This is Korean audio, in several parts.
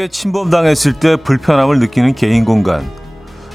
타인에게 침범당했을 때 불편함을 느끼는 개인 공간,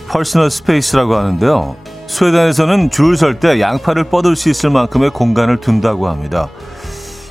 personal space라고 하는데요. 스웨덴에서는 줄을 설 때 양팔을 뻗을 수 있을 만큼의 공간을 둔다고 합니다.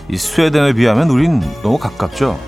이 스웨덴에 비하면 우린 너무 가깝죠.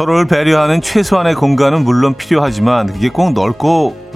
서로를 배려하는 최소한의 공간은 물론 필요하지만 그게 꼭 넓고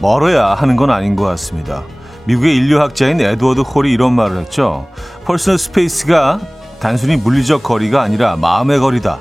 멀어야 하는 건 아닌 것 같습니다. 미국의 인류학자인 에드워드 홀이 이런 말을 했죠. personal space가 단순히 물리적 거리가 아니라 마음의 거리다.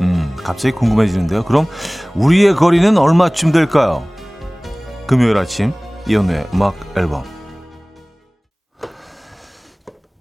음, 갑자기 궁금해지는데요. 그럼 우리의 거리는 얼마쯤 될까요? 금요일 아침 이연우의 음악 앨범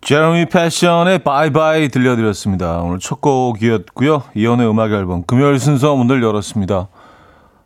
제러미 패션의 바이바이 들려드렸습니다. 오늘 첫 곡이었고요. 이연의 음악 앨범 금요일 순서 문을 열었습니다.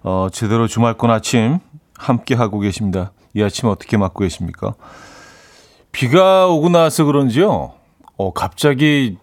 어, 제대로 주말권 아침 함께 하고 계십니다. 이 아침 어떻게 맞고 계십니까? 비가 오고 나서 그런지요. 어, 갑자기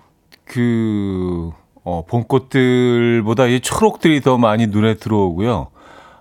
그 어, 봄꽃들보다 이 초록들이 더 많이 눈에 들어오고요.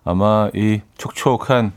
아마 이 촉촉한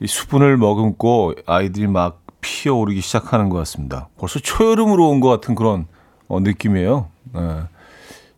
이 수분을 머금고 아이들이 막 피어오르기 시작하는 것 같습니다. 벌써 초여름으로 온 것 같은 그런 어, 느낌이에요. 네.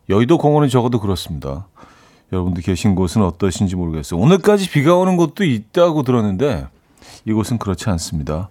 여의도 공원은 적어도 그렇습니다. 여러분들 계신 곳은 어떠신지 모르겠어요. 오늘까지 비가 오는 곳도 있다고 들었는데 이곳은 그렇지 않습니다.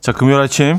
자, 금요일 아침.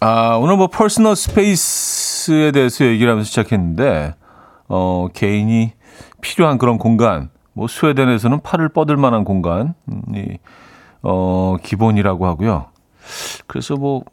아, 오늘 뭐 personal space에 대해서 얘기를 하면서 시작했는데 어, 개인이 필요한 그런 공간, 뭐 스웨덴에서는 팔을 뻗을 만한 공간이 어, 기본이라고 하고요. 그래서 뭐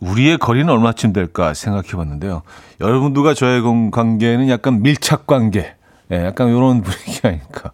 우리의 거리는 얼마쯤 될까 생각해 봤는데요. 여러분들과 저의 관계는 약간 밀착 관계. 예, 약간 이런 분위기 아닐까.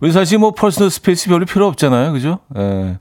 우리 사실 뭐 personal space 별로 필요 없잖아요. 그죠? 예.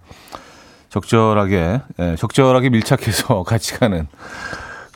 적절하게, 예, 적절하게 밀착해서 같이 가는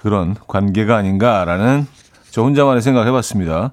그런 관계가 아닌가라는 저 혼자만의 생각을 해봤습니다.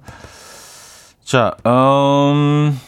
자, 음,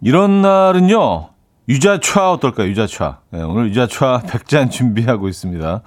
이런 날은요, 유자차 어떨까요? 유자차. 네, 오늘 유자차 100잔 준비하고 있습니다.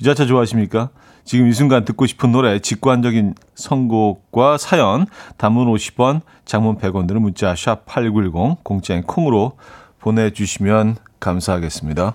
유자차 좋아하십니까? 지금 이 순간 듣고 싶은 노래, 직관적인 선곡과 사연, 단문 50원, 장문 100원 드는 문자 샵 8910, 공짜인 콩으로 보내주시면 감사하겠습니다.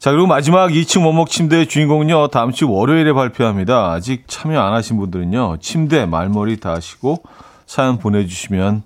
자, 그리고 마지막 2층 원목 침대의 주인공은요, 다음 주 월요일에 발표합니다. 아직 참여 안 하신 분들은요, 침대 말머리 다 하시고 사연 보내주시면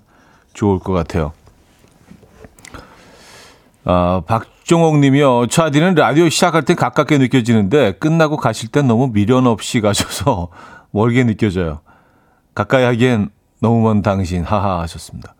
좋을 것 같아요. 아, 박종옥 님이요. 차디는 라디오 시작할 때 가깝게 느껴지는데 끝나고 가실 땐 너무 미련 없이 가셔서 멀게 느껴져요. 가까이 하기엔 너무 먼 당신 하하 하셨습니다.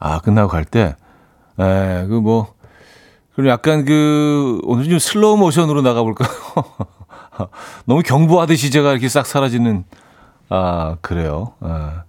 아, 끝나고 갈 때, 에, 그 뭐, 그럼 약간 그, 오늘 좀 슬로우 모션으로 나가 볼까요? 너무 경보하듯이 제가 이렇게 싹 사라지는, 아, 그래요. 아,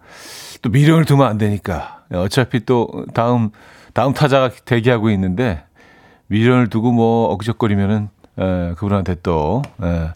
또 미련을 두면 안 되니까. 어차피 또 다음, 다음 타자가 대기하고 있는데 미련을 두고 뭐 억적거리면은 에, 그분한테 또 에,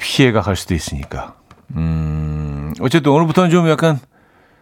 피해가 갈 수도 있으니까. 음, 어쨌든 오늘부터는 좀 약간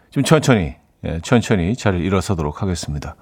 좀 천천히 예, 천천히 자리를 일어서도록 하겠습니다.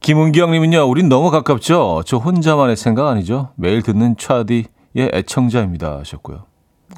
김은경님은요, 우린 너무 가깝죠. 저 혼자만의 생각 아니죠. 매일 듣는 차디의 애청자입니다 하셨고요.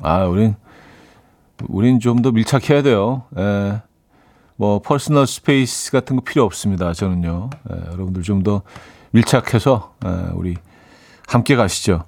아, 우린 우린 좀 더 밀착해야 돼요. 예. 뭐 personal space 같은 거 필요 없습니다. 저는요. 예, 여러분들 좀 더 밀착해서 예, 우리 함께 가시죠.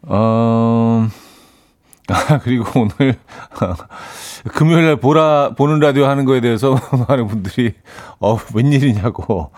어, 아, 그리고 오늘 금요일에 보라 보는 라디오 하는 거에 대해서 많은 분들이 어 웬일이냐고.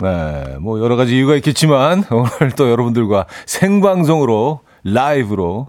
네, 뭐 여러 가지 이유가 있겠지만 오늘 또 여러분들과 생방송으로 라이브로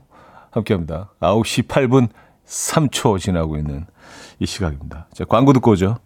함께합니다. 9시 8분 3초 지나고 있는 이 시각입니다. 자, 광고 듣고 오죠.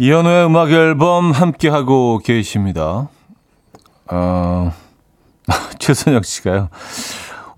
이현우의 음악 앨범 함께 하고 계십니다. 어, 최선영 씨가요.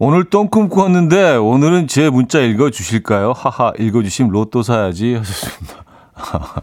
오늘 똥꿈 꾸었는데 오늘은 제 문자 읽어 주실까요? 하하 읽어 주시면 로또 사야지 하셨습니다.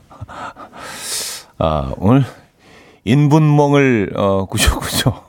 아 오늘 인분멍을 어, 꾸셨군요.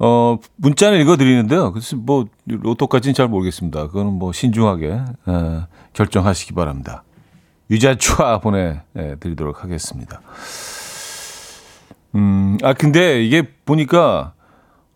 어 문자는 읽어 드리는데요. 그래서 뭐 로또까지는 잘 모르겠습니다. 그거는 뭐 신중하게 에, 결정하시기 바랍니다. 유자추아 보내 드리도록 하겠습니다. 음, 아, 근데 이게 보니까,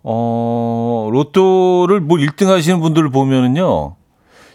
어, 로또를 뭐 1등 하시는 분들을 보면은요,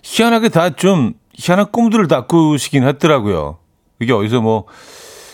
희한하게 다 좀, 희한한 꿈들을 다 꾸시긴 했더라고요. 이게 어디서 뭐,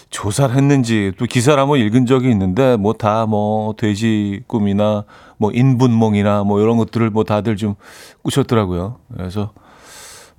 조사를 했는지, 또 기사를 한번 읽은 적이 있는데, 뭐 다 뭐, 돼지 꿈이나, 뭐, 인분몽이나, 뭐, 이런 것들을 뭐 다들 좀 꾸셨더라고요. 그래서,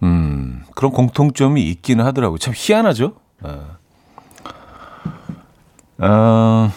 음, 그런 공통점이 있기는 하더라고요. 참 희한하죠? 네. 아,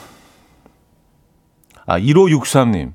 아 1563님.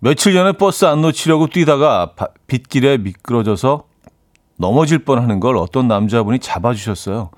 며칠 전에 버스 안 놓치려고 뛰다가 바, 빗길에 미끄러져서 넘어질 뻔하는 걸 어떤 남자분이 잡아주셨어요.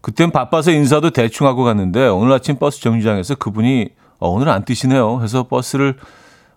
그땐 바빠서 인사도 대충 하고 갔는데 오늘 아침 버스 정류장에서 그분이 어, 오늘 안 뛰시네요. 해서 버스를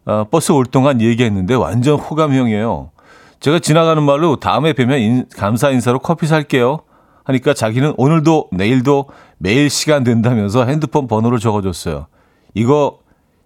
어, 버스 올 동안 얘기했는데 완전 호감형이에요. 제가 지나가는 말로 다음에 뵈면 인, 감사 인사로 커피 살게요. 하니까 자기는 오늘도 내일도 매일 시간 된다면서 핸드폰 번호를 적어줬어요. 이거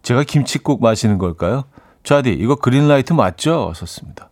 제가 김치국 마시는 걸까요? 좌디 이거 green light 맞죠? 썼습니다.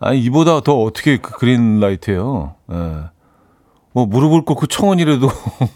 아니 이보다 더 어떻게 그 green light예요? 예. 뭐 무릎을 꿇고 청원이라도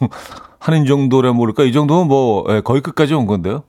하는 정도라 모를까? 이 정도면 뭐 예, 거의 끝까지 온 건데요.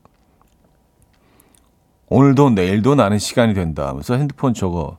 오늘도 내일도 나는 시간이 된다 하면서 핸드폰 적어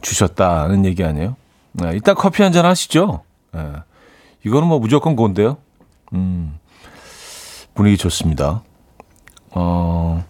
주셨다는 얘기 아니에요? 네, 일단 커피 한 잔 하시죠. 네, 이거는 뭐 무조건 건데요. 음, 분위기 좋습니다. 어,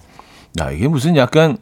야, 이게 무슨 약간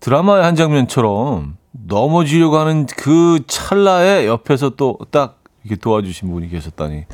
드라마의 한 장면처럼 넘어지려고 하는 그 찰나에 옆에서 또 딱 이렇게 도와주신 분이 계셨다니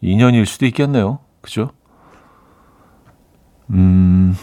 인연일 수도 있겠네요. 그죠? 음.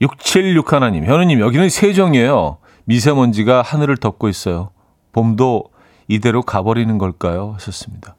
676 하나님, 현우님, 여기는 세정이에요. 미세먼지가 하늘을 덮고 있어요. 봄도 이대로 가버리는 걸까요? 하셨습니다.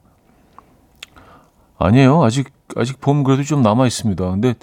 아니에요. 아직, 아직 봄 그래도 좀 남아 있습니다. 근데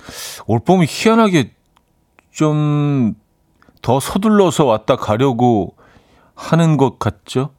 올 봄이 희한하게 좀 더 서둘러서 왔다 가려고 하는 것 같죠?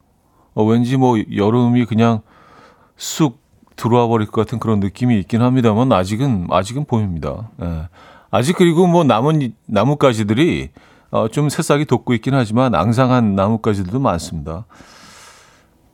어, 왠지 뭐 여름이 그냥 쑥 들어와 버릴 것 같은 그런 느낌이 있긴 합니다만 아직은 아직은 봄입니다. 예. 아직 그리고 뭐 남은 나뭇가지들이 어, 좀 새싹이 돋고 있긴 하지만 앙상한 나뭇가지들도 많습니다.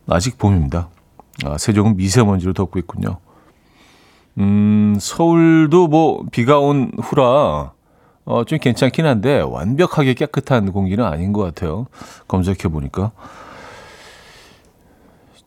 아직 봄입니다. 아, 세종은 미세먼지로 덮고 있군요. 음, 서울도 뭐 비가 온 후라 어, 좀 괜찮긴 한데 완벽하게 깨끗한 공기는 아닌 것 같아요. 검색해 보니까.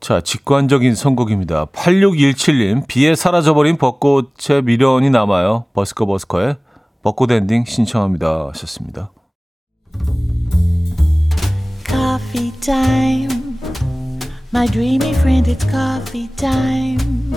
자, 직관적인 선곡입니다. 8617님, 비에 사라져버린 벚꽃의 미련이 남아요. 버스커 버스커의 벚꽃 엔딩 신청합니다. 하셨습니다. Coffee time. My dreamy friend, it's coffee time.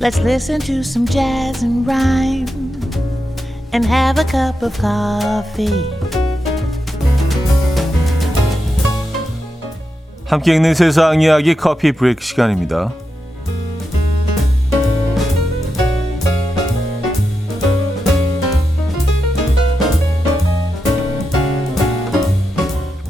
Let's listen to some jazz and rhyme and have a cup of coffee. 함께 있는 세상 이야기 커피 브레이크 시간입니다.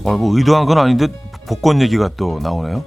어, 뭐 의도한 건 아닌데 복권 얘기가 또 나오네요.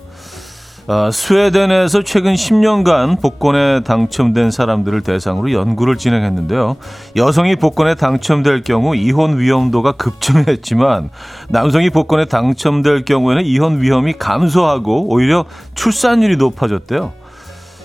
아, 스웨덴에서 최근 10년간 복권에 당첨된 사람들을 대상으로 연구를 진행했는데요. 여성이 복권에 당첨될 경우 이혼 위험도가 급증했지만 남성이 복권에 당첨될 경우에는 이혼 위험이 감소하고 오히려 출산율이 높아졌대요.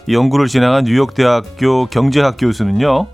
연구를 진행한 뉴욕대학교 경제학 교수는요.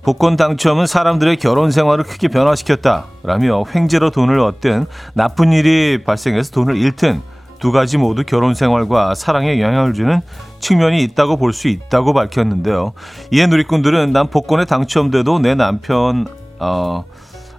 복권 당첨은 사람들의 결혼 생활을 크게 변화시켰다라며 횡재로 돈을 얻든 나쁜 일이 발생해서 돈을 잃든 두 가지 모두 결혼 생활과 사랑에 영향을 주는 측면이 있다고 볼 수 있다고 밝혔는데요. 이에 누리꾼들은 난 복권에 당첨돼도 내 남편 어,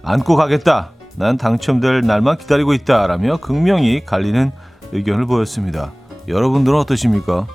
안고 가겠다. 난 당첨될 날만 기다리고 있다라며 극명히 갈리는 의견을 보였습니다. 여러분들은 어떠십니까?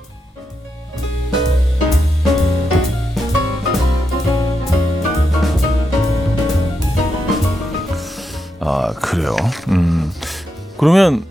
아 그래요. 음 그러면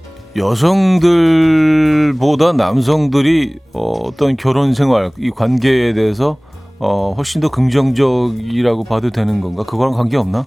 여성들보다 남성들이 어, 어떤 결혼 생활, 이 관계에 대해서 어, 훨씬 더 긍정적이라고 봐도 되는 건가? 그거랑 관계 없나?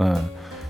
예.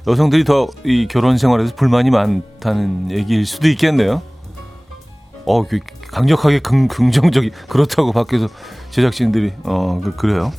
여성들이 더 이 결혼 생활에서 불만이 많다는 얘기일 수도 있겠네요. 어, 그 강력하게 긍, 긍정적이 그렇다고 밖에서 제작진들이 어 그, 그래요.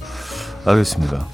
알겠습니다.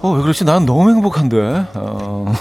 어, 왜 그렇지? 난 너무 행복한데. 어.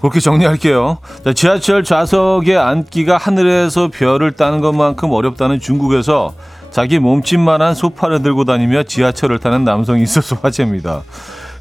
그렇게 정리할게요. 자, 지하철 좌석에 앉기가 하늘에서 별을 따는 것만큼 어렵다는 중국에서 자기 몸집만한 소파를 들고 다니며 지하철을 타는 남성이 있어서 화제입니다.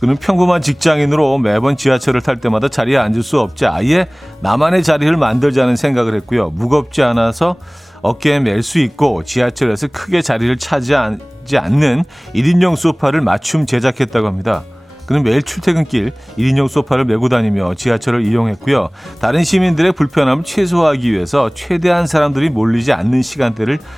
그는 평범한 직장인으로 매번 지하철을 탈 때마다 자리에 앉을 수 없지 아예 나만의 자리를 만들자는 생각을 했고요. 무겁지 않아서 어깨에 멜 수 있고 지하철에서 크게 자리를 차지하지 않는 1인용 소파를 맞춤 제작했다고 합니다. 그는 매일 출퇴근길 1인용 소파를 메고 다니며 지하철을 이용했고요. 다른 시민들의 불편함을 최소화하기 위해서 최대한 사람들이 몰리지 않는 시간대를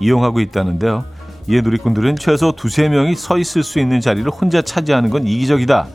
이용하고 있다는데요. 이에 누리꾼들은 최소 두세 명이 서 있을 수 있는 자리를 혼자 차지하는 건 이기적이다.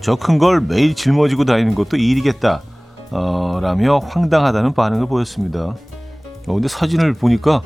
저 큰 걸 매일 짊어지고 다니는 것도 일이겠다. 어, 라며 황당하다는 반응을 보였습니다. 어, 근데 사진을 보니까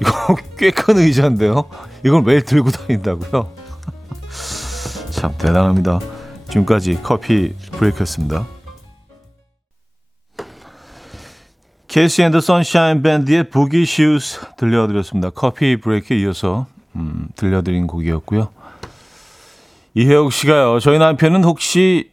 이거 꽤 큰 의자인데요. 이걸 매일 들고 다닌다고요? 참 대단합니다. 지금까지 coffee break였습니다. KC and the Sunshine Band의 Boogie Shoes 들려드렸습니다. coffee break에 이어서 음, 들려드린 곡이었고요. 이혜옥 씨가요. 저희 남편은 혹시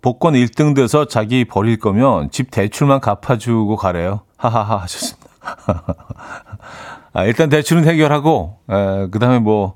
복권 1등 돼서 자기 버릴 거면 집 대출만 갚아주고 가래요. 하하하 하셨습니다. 아, 일단 대출은 해결하고 에, 그다음에 뭐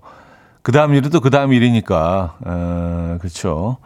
그 다음 일은 또 그 다음 일이니까 에, 그렇죠.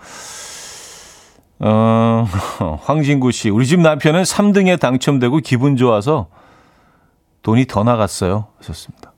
어, 황진구 씨, 우리 집 남편은 3등에 당첨되고 기분 좋아서 돈이 더 나갔어요. 하셨습니다.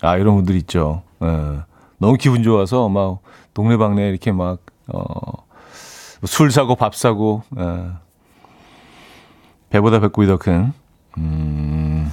아, 이런 분들 있죠. 예, 너무 기분 좋아서 막 동네방네 이렇게 막, 어, 술 사고 밥 사고, 예, 배보다 배꼽이 더 큰. 음,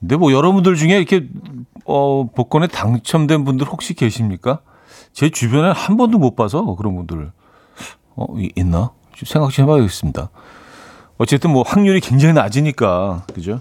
근데 뭐 여러분들 중에 이렇게, 어, 복권에 당첨된 분들 혹시 계십니까? 제 주변에 한 번도 못 봐서 그런 분들을. 어, 있나? 생각 좀 해봐야겠습니다. 어쨌든 뭐 확률이 굉장히 낮으니까, 그죠?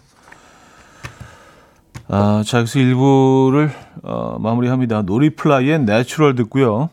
아, 자, 여기서 1부를 어, 마무리합니다. 노리플라이의 Natural 듣고요.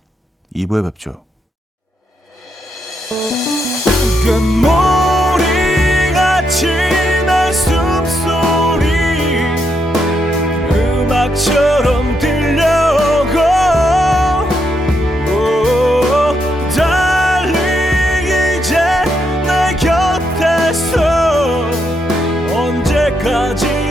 2부에 뵙죠.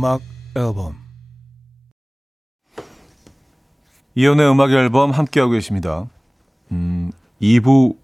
음악 앨범. 이현우의 음악 앨범 함께하고 계십니다. 음, 2부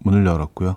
문을 열었고요.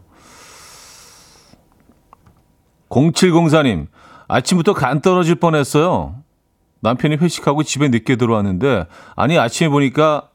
0704님, 아침부터 간 떨어질 뻔했어요. 남편이 회식하고 집에 늦게 들어왔는데, 아니, 아침에 보니까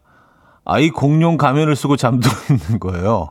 아이 공룡 가면을 쓰고 잠들어 있는 거예요.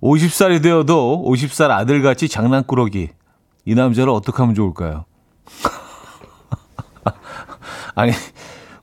50살이 되어도 50살 아들같이 장난꾸러기. 이 남자를 어떻게 하면 좋을까요? 아니,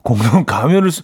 공룡 가면을, 쓰,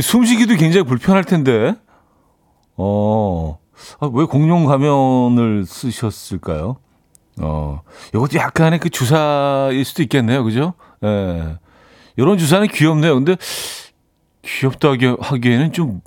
숨쉬기도 굉장히 불편할 텐데, 어, 아, 왜 공룡 가면을 쓰셨을까요? 어, 이것도 약간의 그 주사일 수도 있겠네요. 그죠? 예. 이런 주사는 귀엽네요. 근데, 귀엽다 하기에는 좀,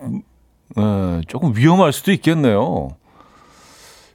예, 조금 위험할 수도 있겠네요.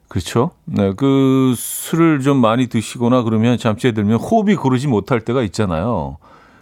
그렇죠? 네, 그 술을 좀 많이 드시거나 그러면 잠시에 들면 호흡이 고르지 못할 때가 있잖아요.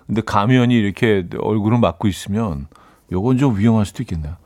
근데 가면이 이렇게 얼굴을 막고 있으면 요건 좀 위험할 수도 있겠네요.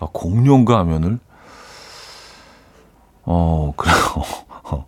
아, 공룡 가면을 어, 그래요.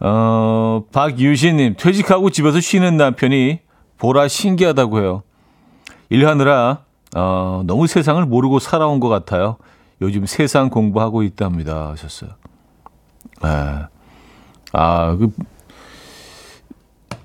어, 박유신님, 퇴직하고 집에서 쉬는 남편이 보라 신기하다고 해요. 일하느라, 어, 너무 세상을 모르고 살아온 것 같아요. 요즘 세상 공부하고 있답니다. 하셨어요. 네. 아, 그,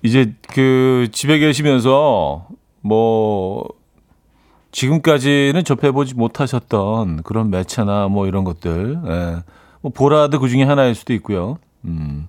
이제 그 집에 계시면서 뭐, 지금까지는 접해보지 못하셨던 그런 매체나 뭐 이런 것들, 예. 뭐 보라도 그 중에 하나일 수도 있고요. 음.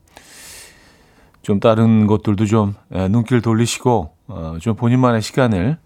좀 다른 것들도 좀 예, 눈길 돌리시고 어, 좀 본인만의 시간을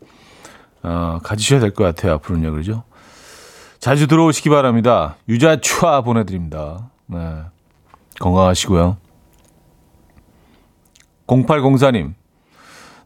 어, 가지셔야 될 것 같아요. 앞으로는요, 그러죠? 자주 들어오시기 바랍니다. 유자추아 보내드립니다. 네. 건강하시고요. 0804님,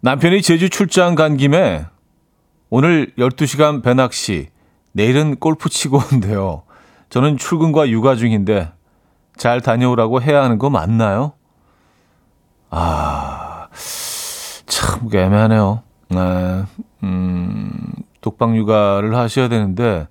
남편이 제주 출장 간 김에 오늘 12시간 배낚시, 내일은 골프 치고 온대요. 저는 출근과 육아 중인데 잘 다녀오라고 해야 하는 거 맞나요? 아, 참 애매하네요. 네, 음, 독방 육아를 하셔야 되는데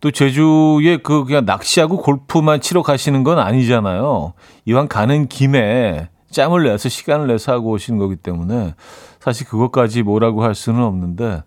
또 제주에 그 그냥 낚시하고 골프만 치러 가시는 건 아니잖아요. 이왕 가는 김에 짬을 내서 시간을 내서 하고 오시는 거기 때문에 사실 그것까지 뭐라고 할 수는 없는데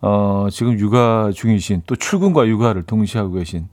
어, 지금 육아 중이신 또 출근과 육아를 동시에 하고 계신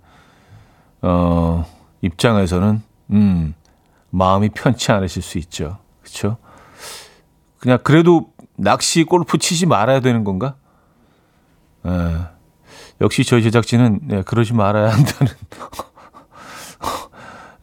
어, 입장에서는 음, 마음이 편치 않으실 수 있죠. 그렇죠? 그냥 그래도 낚시 골프 치지 말아야 되는 건가? 에, 역시 저희 제작진은 예, 그러지 말아야 한다는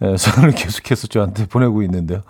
예, 선을 계속해서 저한테 보내고 있는데요.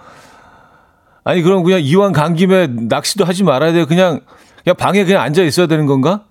아니 그럼 그냥 이왕 간 김에 낚시도 하지 말아야 돼요. 그냥 그냥 방에 그냥 앉아 있어야 되는 건가?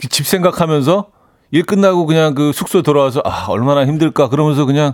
그집 생각하면서 일 끝나고 그냥 그 숙소 돌아와서 아 얼마나 힘들까 그러면서 그냥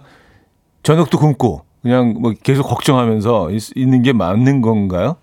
저녁도 굶고 그냥 뭐 계속 걱정하면서 있, 있는 게 맞는 건가요?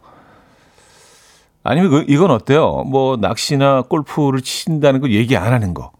아니면 그, 이건 어때요? 뭐 낚시나 골프를 친다는 걸 얘기 안 하는 거.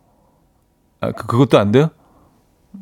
아, 그, 그것도 안 돼요?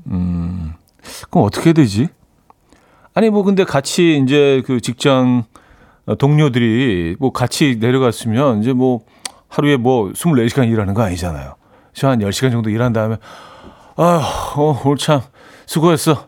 음, 그럼 어떻게 되지? 아니 뭐 근데 같이 이제 그 직장 동료들이 뭐 같이 내려갔으면 이제 뭐 하루에 뭐 24시간 일하는 거 아니잖아요. 저한 10시간 정도 일한 다음에 아, 어, 오늘 참 수고했어.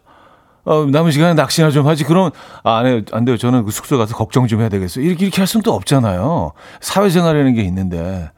어, 남은 시간에 낚시나 좀 하지. 그럼, 아, 안 해요. 안 돼요. 저는 그 숙소 가서 걱정 좀 해야 되겠어요. 이렇게, 이렇게 할 수는 또 없잖아요. 사회생활이라는 게 있는데.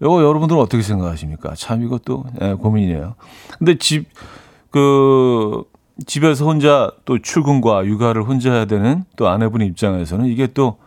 이거 여러분들은 어떻게 생각하십니까? 참 이것도 예, 고민이에요. 근데 집, 그, 집에서 혼자 또 출근과 육아를 혼자 해야 되는 또 아내분 입장에서는 이게 또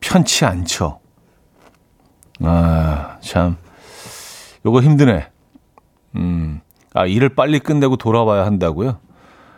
편치 않죠. 아, 참. 요거 힘드네. 음. 아, 일을 빨리 끝내고 돌아와야 한다고요?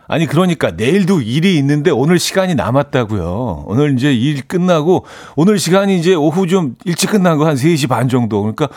아니, 그러니까 내일도 일이 있는데 오늘 시간이 남았다고요. 오늘 이제 일 끝나고 오늘 시간이 이제 오후 좀 일찍 끝난 거 한 3시 반 정도. 그러니까,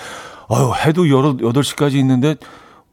아유, 해도 8시까지 있는데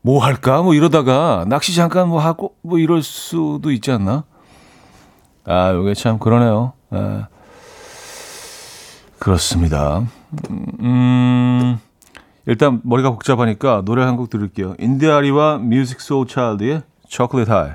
뭐 할까? 뭐 이러다가 낚시 잠깐 뭐 하고 뭐 이럴 수도 있지 않나? 아, 요게 참 그러네요. 아, 그렇습니다. 음, 일단 머리가 복잡하니까 노래 한 곡 들을게요. India.Arie와 Musiq Soulchild의 Chocolate High.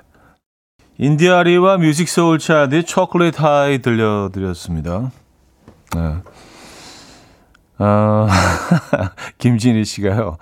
India.Arie와 Musiq Soulchild의 Chocolate High 들려드렸습니다. 네. 아, 김진희 씨가요.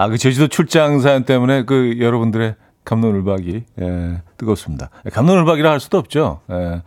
아, 그 제주도 출장 사연 때문에 그 여러분들의 감론을박이 예, 뜨겁습니다. 감론을박이라 할 수도 없죠. 예.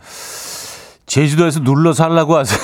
제주도에서 눌러 살라고 하세요.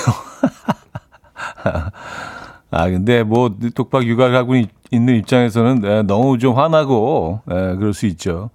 아, 근데 뭐 독박 육아를 하고 있는 입장에서는 예, 너무 좀 화나고 예, 그럴 수 있죠.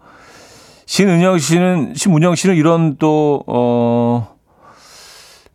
신은영 씨는 신문영 씨는 이런 또 어.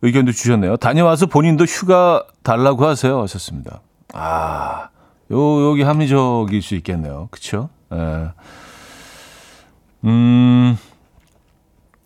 의견도 주셨네요. 다녀와서 본인도 휴가 달라고 하세요. 하셨습니다. 아, 요, 여기 합리적일 수 있겠네요. 그쵸? 예. 음,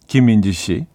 김민지 씨.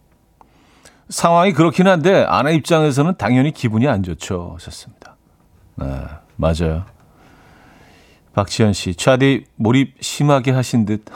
상황이 그렇긴 한데, 아내 입장에서는 당연히 기분이 안 좋죠. 하셨습니다. 네, 맞아요. 박지현 씨. 차디 몰입 심하게 하신 듯.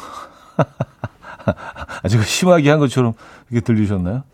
아주 심하게 한 것처럼 이렇게 들리셨나요?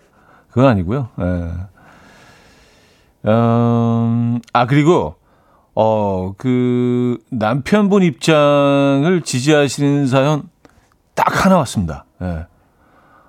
그건 아니고요. 예. 음, 아, 그리고, 어, 그, 남편분 입장을 지지하시는 사연 딱 하나 왔습니다. 예.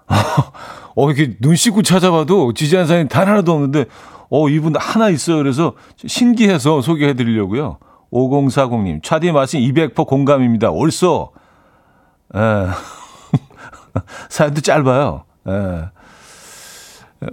어, 이렇게 눈 씻고 찾아봐도 지지하는 사연이 단 하나도 없는데, 어, 이분 하나 있어요. 그래서 신기해서 소개해 드리려고요. 5040님, 차디의 말씀 200% 공감입니다. 옳소. 예. 사연도 짧아요. 예.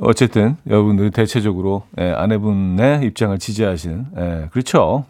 어쨌든 여러분들이 대체적으로 예, 아내분의 입장을 지지하시는 예, 그렇죠.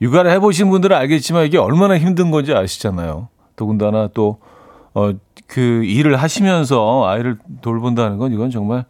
육아를 해보신 분들은 알겠지만 이게 얼마나 힘든 건지 아시잖아요. 더군다나 또 어, 그 일을 하시면서 아이를 돌본다는 건 이건 정말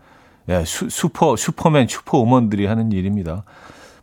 예, 수, 슈퍼 슈퍼맨 슈퍼우먼들이 하는 일입니다.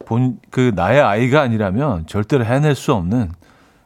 본 그 나의 아이가 아니라면 절대로 해낼 수 없는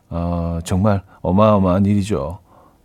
어, 정말 어마어마한 일이죠.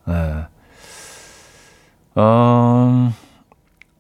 예. 어,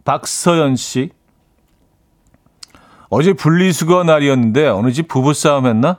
박서연 씨. 어제 분리수거 날이었는데 어느 집 부부싸움 했나?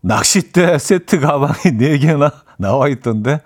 낚싯대 세트 가방이 4개나 나와 있던데,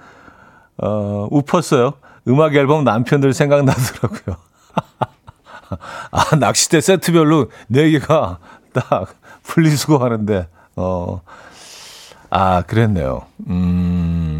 어, 웃었어요. 음악 앨범 남편들 생각나더라고요. 아, 낚싯대 세트별로 4개가 딱 분리수거 하는데, 어, 아, 그랬네요. 음,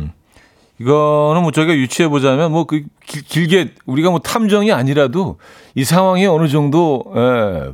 이거는 뭐 저희가 유추해 보자면 뭐 그 길게 우리가 뭐 탐정이 아니라도 이 상황이 어느 정도, 예,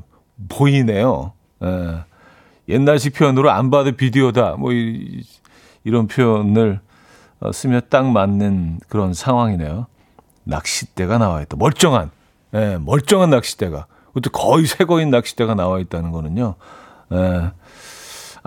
보이네요. 예. 옛날식 표현으로 안 봐도 비디오다. 뭐 이, 이런 표현을 어, 쓰면 딱 맞는 그런 상황이네요. 낚싯대가 나와 있다. 멀쩡한, 예, 멀쩡한 낚싯대가. 그것도 거의 새거인 낚싯대가 나와 있다는 거는요. 예,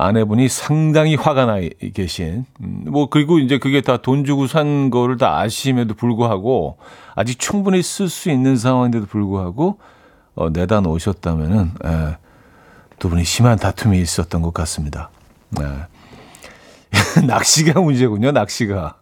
아내분이 상당히 화가 나 계신. 음, 뭐 그리고 이제 그게 다 돈 주고 산 거를 다 아심에도 불구하고 아직 충분히 쓸 수 있는 상황인데도 불구하고 어, 내다 놓으셨다면은 예, 두 분이 심한 다툼이 있었던 것 같습니다. 네. 낚시가 문제군요, 낚시가.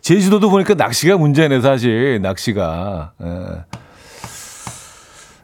제주도도 보니까 낚시가 문제네, 사실. 낚시가. 예.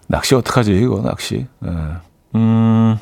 낚시 어떡하지, 이거, 낚시. 예. 음.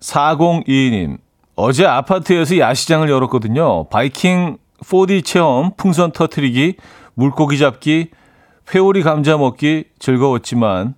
4022님. 어제 아파트에서 야시장을 열었거든요. 바이킹 4D 체험, 풍선 터트리기, 물고기 잡기, 회오리 감자 먹기 즐거웠지만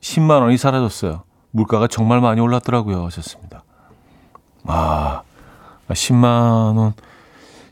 10만 원이 사라졌어요. 물가가 정말 많이 올랐더라고요. 하셨습니다. 아, 10만 원.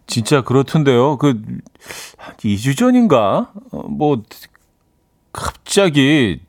진짜 그렇던데요. 그, 한 2주 전인가? 어, 뭐, 갑자기,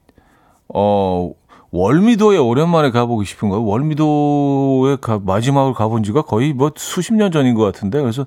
어, 월미도에 오랜만에 가보고 싶은 거예요. 월미도에 가, 마지막으로 가본 지가 거의 뭐 수십 년 전인 것 같은데. 그래서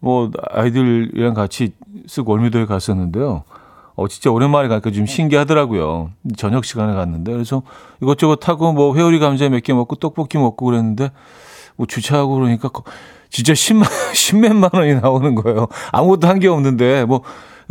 뭐 아이들이랑 같이 쓱 월미도에 갔었는데요. 어, 진짜 오랜만에 가니까 좀 신기하더라고요. 저녁 시간에 갔는데. 그래서 이것저것 타고 뭐 회오리 감자 몇 개 먹고 떡볶이 먹고 그랬는데 뭐 주차하고 그러니까 진짜 10만, 10몇만 원이 나오는 거예요. 아무것도 한 게 없는데 뭐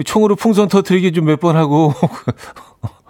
총으로 풍선 터트리기 좀 몇 번 하고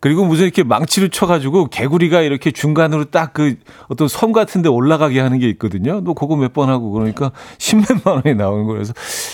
그리고 무슨 이렇게 망치를 쳐가지고 개구리가 이렇게 중간으로 딱 그 어떤 섬 같은 데 올라가게 하는 게 있거든요. 너 그거 몇 번 하고 그러니까 10몇만 원이 나오는. 그래서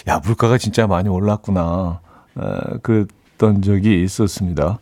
야, 물가가 진짜 많이 올랐구나. 에, 그랬던 적이 있었습니다.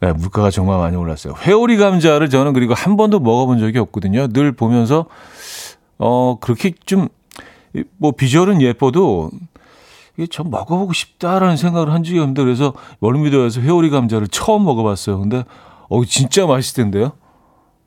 네, 물가가 정말 많이 올랐어요. 회오리 감자를 저는 그리고 한 번도 먹어본 적이 없거든요. 늘 보면서, 어, 그렇게 좀, 뭐, visual은 예뻐도, 이게 좀 먹어보고 싶다라는 생각을 한 적이 없는데, 그래서 월미도에서 회오리 감자를 처음 먹어봤어요. 근데, 어, 진짜 맛있던데요?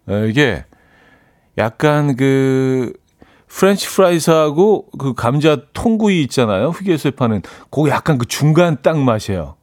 네, 이게 약간 그, french fries하고 그 감자 통구이 있잖아요. 휴게소에 파는. 그거 약간 그 중간 딱 맛이에요.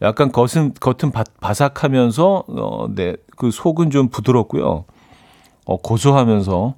약간 겉은, 겉은 바, 바삭하면서, 어, 네, 그 속은 좀 부드럽고요. 어, 고소하면서,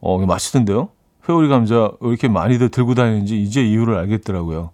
어, 맛있던데요? 회오리 감자 왜 이렇게 많이들 들고 다니는지 이제 이유를 알겠더라고요.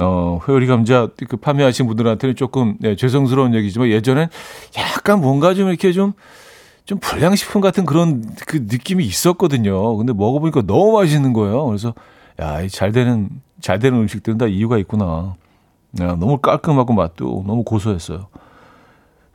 어, 회오리 감자 그 판매하신 분들한테는 조금 네, 죄송스러운 얘기지만 예전엔 약간 뭔가 좀 이렇게 좀, 좀 불량식품 같은 그런 그 느낌이 있었거든요. 근데 먹어보니까 너무 맛있는 거예요. 그래서 야, 잘 되는, 잘 되는 음식들은 다 이유가 있구나. 야, 너무 깔끔하고 맛도 너무 고소했어요.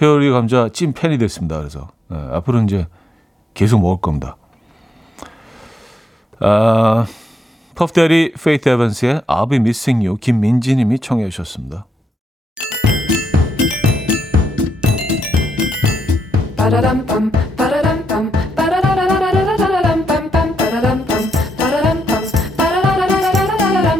회오리 감자 찐 팬이 됐습니다. 그래서 네, 앞으로 이제 계속 먹을 겁니다. 아, Puff Daddy Faith Evans의 I'll Be Missing You 김민지님이 청해 주셨습니다.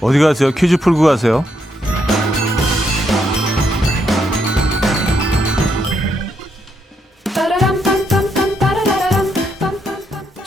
어디 가세요? 퀴즈 풀고 가세요.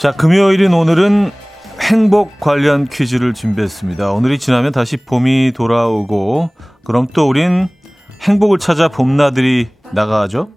자, 금요일인 오늘은 행복 관련 퀴즈를 준비했습니다. 오늘이 지나면 다시 봄이 돌아오고 그럼 또 우린 행복을 찾아 봄나들이 나가죠.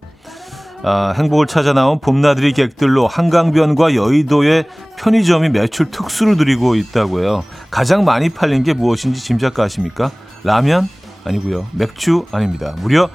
아, 행복을 찾아 나온 봄나들이 객들로 한강변과 여의도의 편의점이 매출 특수를 누리고 있다고요. 가장 많이 팔린 게 무엇인지 짐작 가십니까? 라면 아니고요. 맥주 아닙니다. 무려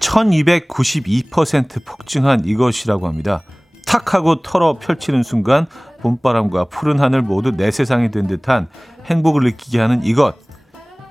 1292% 폭증한 이것이라고 합니다. 탁 하고 털어 펼치는 순간 봄바람과 푸른 하늘 모두 내 세상이 된 듯한 행복을 느끼게 하는 이것.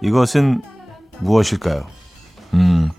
이것은 무엇일까요? 음,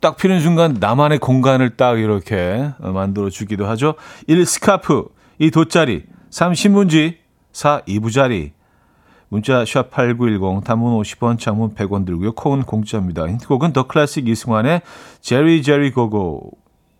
딱 피는 순간 나만의 공간을 딱 이렇게 만들어 주기도 하죠. 1. 스카프, 2. 돗자리, 3. 신문지, 4. 이부자리. 문자 샵 8910 단문 50원 장문 100원 들고요. 콩은 공짜입니다. 힌트곡은 더 클래식 이승환의 제리 제리 고고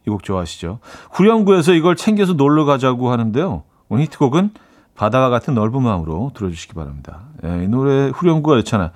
이 곡 좋아하시죠? 후렴구에서 이걸 챙겨서 놀러 가자고 하는데요. 오늘 히트곡은 바다와 같은 넓은 마음으로 들어주시기 바랍니다. 예, 이 노래 후렴구가 있잖아요.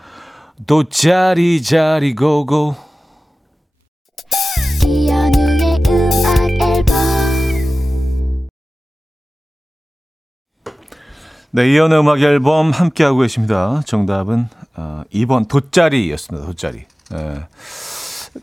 도 자리 자리 고고 이현우의 음악 앨범 네, 이연의 음악 앨범 함께하고 계십니다. 정답은 어, 2번 돗자리였습니다. 돗자리. 예.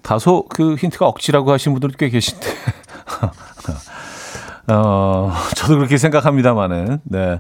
다소 그 힌트가 억지라고 하신 분들도 꽤 계신데. 어, 저도 그렇게 생각합니다만은. 네.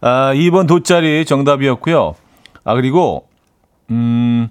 아, 2번 돗자리 정답이었고요. 아, 그리고, 음,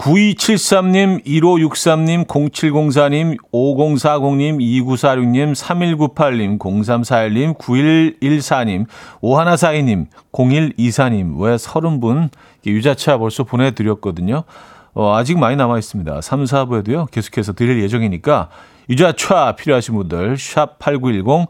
9273님, 1563님, 0704님, 5040님, 2946님, 3198님, 0341님, 9114님, 5142님, 0124님, 왜 30분 유자차 벌써 보내드렸거든요. 어, 아직 많이 남아 있습니다. 3, 4부에도요. 계속해서 드릴 예정이니까 유자차 필요하신 분들 샵 8910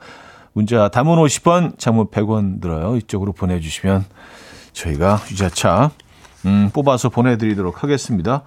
문자 담은 50원, 장문 100원 들어요. 이쪽으로 보내 주시면 저희가 유자차 음, 뽑아서 보내 드리도록 하겠습니다.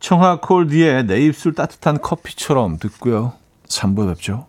청하 콜드의 내 입술 따뜻한 커피처럼 듣고요. 3부 뵙죠.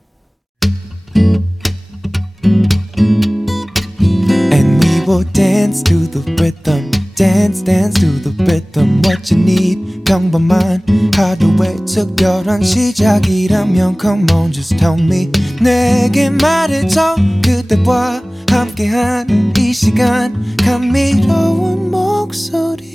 And we will dance to the rhythm. Dance, dance to the rhythm. What you need, 평범한 하루의 특별한 시작이라면 Come on, just tell me. 내게 말해줘. 그대와 함께한 이 시간. 감미로운 목소리.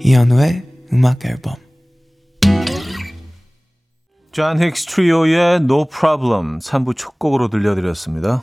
이현우의 음악 앨범. John Hicks Trio의 No Problem 3부 첫 곡으로 들려드렸습니다.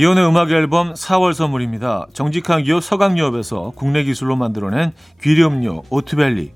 이현우의 음악 앨범 4월 선물입니다. 정직한 기업 서강유업에서 국내 기술로 만들어낸 귀리음료 오트벨리.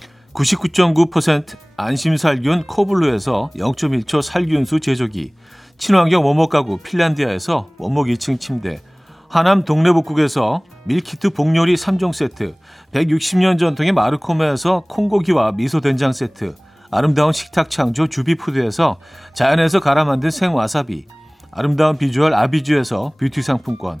99.9% 안심살균 코블루에서 0.1초 살균수 제조기. 친환경 원목 가구 핀란디아에서 원목 2층 침대. 하남 동래복국에서 밀키트 복요리 3종 세트. 160년 전통의 마르코메에서 콩고기와 미소된장 세트. 아름다운 식탁 창조 주비푸드에서 자연에서 갈아 만든 생와사비 아름다운 비주얼 아비주에서 뷰티 상품권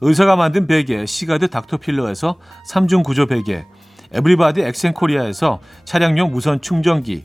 의사가 만든 베개 시가드 닥터필러에서 3중 구조 베개 에브리바디 엑센코리아에서 차량용 무선 충전기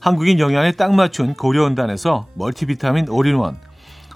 한국인 영양에 딱 맞춘 고려원단에서 멀티비타민 올인원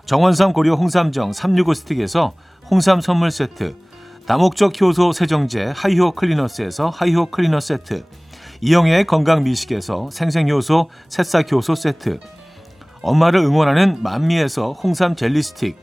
정원삼 고려 홍삼정 365 스틱에서 홍삼 선물 세트 다목적 효소 세정제 하이호 클리너스에서 하이호 클리너 세트 이영애의 건강 미식에서 생생효소 새싹 효소 세트 엄마를 응원하는 만미에서 홍삼 젤리 스틱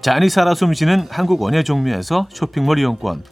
자연이 살아 숨쉬는 한국 원예 종묘에서 쇼핑몰 이용권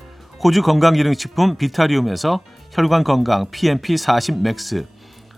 호주 건강기능식품 비타리움에서 혈관 건강 PMP 40 맥스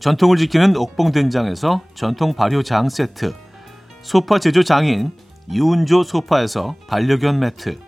전통을 지키는 옥봉 된장에서 전통 발효 장 세트 소파 제조 장인 유운조 소파에서 반려견 매트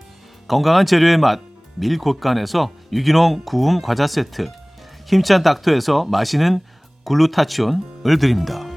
건강한 재료의 맛 밀곳간에서 유기농 구움 과자 세트 힘찬 닥터에서 마시는 글루타치온을 드립니다.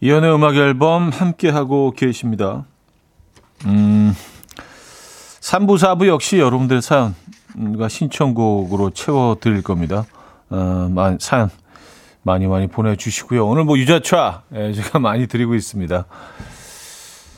이연의 음악 앨범 함께하고 계십니다. 음, 3부, 4부 역시 여러분들 사연과 신청곡으로 채워드릴 겁니다. 어, 마, 사연 많이 많이 보내주시고요. 오늘 뭐 유자차 예, 제가 많이 드리고 있습니다.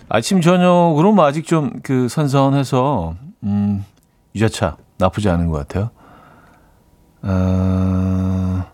아침 저녁으로 뭐 아직 좀 그 선선해서 음, 유자차 나쁘지 않은 것 같아요. 어,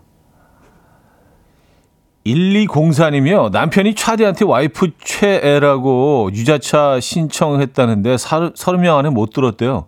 1204님이요. 남편이 차디한테 와이프 최애라고 유자차 신청했다는데 사, 30명 안에 못 들었대요.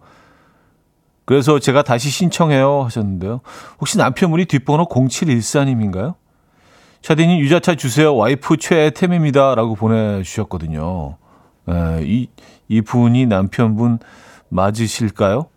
그래서 제가 다시 신청해요 하셨는데요. 혹시 남편분이 뒷번호 0714님인가요? 차디님 유자차 주세요. 와이프 최애 템입니다. 라고 보내주셨거든요. 에, 이, 이 분이 남편분 맞으실까요?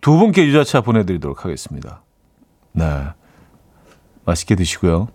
두 분께 유자차 보내드리도록 하겠습니다. 네. 맛있게 드시고요.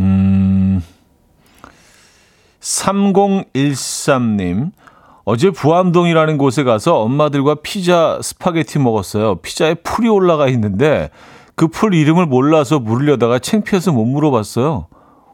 음, 3013님. 어제 부암동이라는 곳에 가서 엄마들과 피자 스파게티 먹었어요. 피자에 풀이 올라가 있는데 그 풀 이름을 몰라서 물으려다가 창피해서 못 물어봤어요.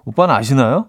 오빠는 아시나요?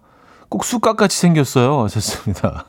꼭 쑥갓같이 생겼어요. 하셨습니다.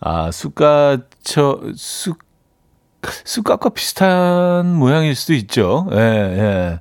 아, 쑥갓처, 쑥, 쑥갓과 비슷한 모양일 수도 있죠. 예, 예.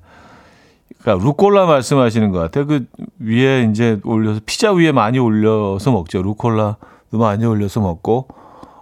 그러니까 루꼴라 말씀하시는 것 같아요. 그 위에 이제 올려서 피자 위에 많이 올려서 먹죠. 루꼴라도 많이 올려서 먹고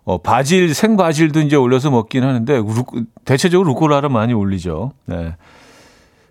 어 바질 생바질도 이제 올려서 먹긴 하는데 루, 대체적으로 루꼴라를 많이 올리죠. 네.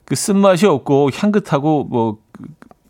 그 쓴맛이 없고 향긋하고 뭐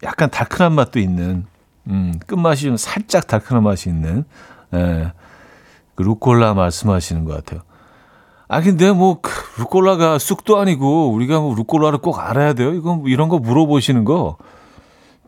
약간 달큰한 맛도 있는 음, 끝맛이 좀 살짝 달큰한 맛이 있는 예. 그 루꼴라 말씀하시는 것 같아요. 아 근데 뭐그 루꼴라가 쑥도 아니고 우리가 뭐 루꼴라를 꼭 알아야 돼요. 이건 뭐 이런 거 물어보시는 거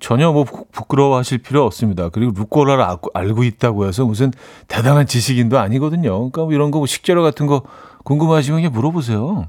전혀 뭐 부- 부끄러워하실 필요 없습니다. 그리고 루꼴라를 알고, 알고 있다고 해서 무슨 대단한 지식인도 아니거든요. 그러니까 뭐 이런 거 뭐 식재료 같은 거 궁금하시면 그냥 물어보세요.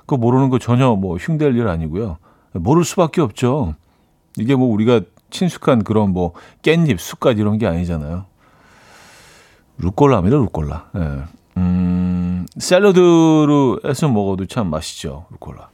그거 모르는 거 전혀 뭐 흉될 일 아니고요. 모를 수밖에 없죠. 이게 뭐 우리가 친숙한 그런 뭐 깻잎, 쑥갓 이런 게 아니잖아요. 루꼴라입니다, 루꼴라. 예. 음, 샐러드로 해서 먹어도 참 맛있죠, 루꼴라.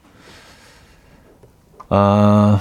아,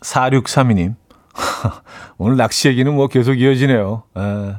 4632님. 오늘 낚시 얘기는 뭐 계속 이어지네요. 에,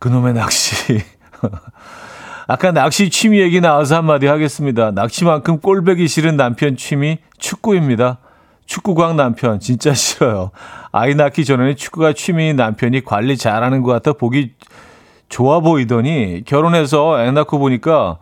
그놈의 낚시. 아까 낚시 취미 얘기 나와서 한마디 하겠습니다. 낚시만큼 꼴배기 싫은 남편 취미 축구입니다. 축구광 남편 진짜 싫어요. 아이 낳기 전에는 축구가 취미인 남편이 관리 잘하는 것 같아 보기 좋아 보이더니 결혼해서 애 낳고 보니까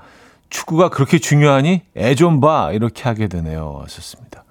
축구가 그렇게 중요하니 애 좀 봐 이렇게 하게 되네요. 하셨습니다.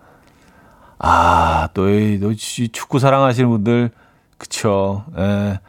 아, 또, 이, 또, 이 축구 사랑하시는 분들, 그쵸. 예.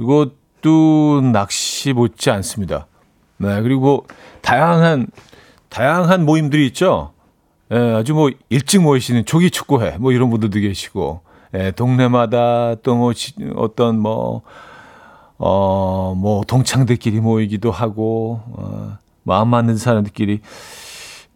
이것도 낚시 못지 않습니다. 네, 그리고 다양한, 다양한 모임들이 있죠. 예, 아주 뭐 일찍 모이시는 조기 축구회, 뭐 이런 분들도 계시고, 예, 동네마다 또 뭐, 지- 어떤 뭐, 어, 뭐, 동창들끼리 모이기도 하고, 어, 마음 맞는 사람들끼리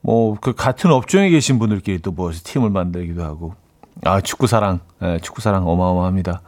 뭐 그 같은 업종에 계신 분들끼리 또 모여서 팀을 만들기도 하고. 아 축구 사랑. 예, 축구 사랑 어마어마합니다.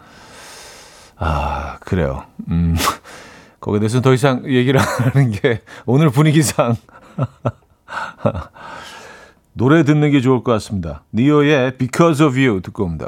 아 그래요. 음. 거기에 대해서는 더 이상 얘기를 안 하는 게 오늘 분위기상. 노래 듣는 게 좋을 것 같습니다. 니오의 Because of You 듣고 옵니다.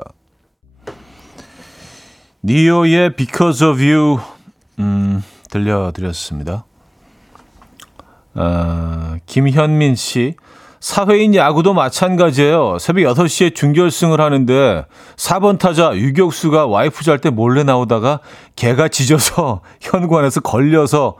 니오의 Because of You 음 들려드렸습니다 아, 김현민 씨. 사회인 야구도 마찬가지예요. 새벽 6시에 준결승을 하는데 4번 타자 유격수가 와이프 잘 때 몰래 나오다가 개가 짖어서 현관에서 걸려서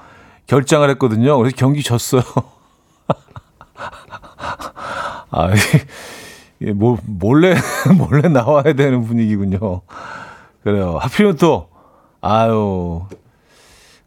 결장을 했거든요. 그래서 경기 졌어요. 아, 이게 뭐, 몰래, 몰래 나와야 되는 분위기군요. 그래요. 하필이면 또, 아유,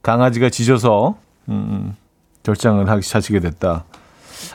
강아지가 짖어서, 음, 결장을 하기 자시게 됐다.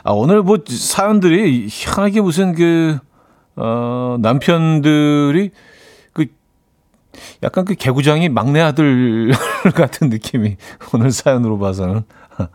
아, 오늘 뭐 사연들이 희한하게 무슨 그, 어, 남편들이 그, 약간 그 개구장이 막내 아들 같은 느낌이 오늘 사연으로 봐서는.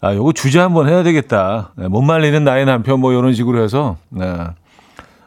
아, 요거 주제 한번 해야 되겠다. 네, 못 말리는 나의 남편 뭐 이런 식으로 해서, 네.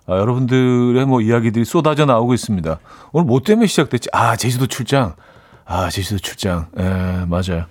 아, 여러분들의 뭐 이야기들이 쏟아져 나오고 있습니다. 오늘 뭐 때문에 시작됐지? 아, 제주도 출장. 아, 제주도 출장. 예, 맞아요.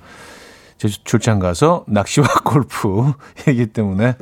제주 출장 가서 낚시와 골프 얘기 때문에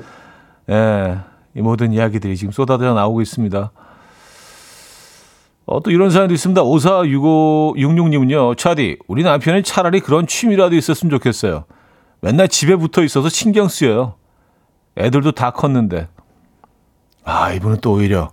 예, 이 모든 이야기들이 지금 쏟아져 나오고 있습니다. 어, 또 이런 사연도 있습니다. 546566님은요. 차디, 우리 남편은 차라리 그런 취미라도 있었으면 좋겠어요. 맨날 집에 붙어 있어서 신경 쓰여요. 애들도 다 컸는데. 아, 이분은 또 오히려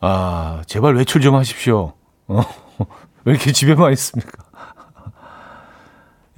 아, 제발 외출 좀 하십시오. 어? 왜 이렇게 집에만 있습니까?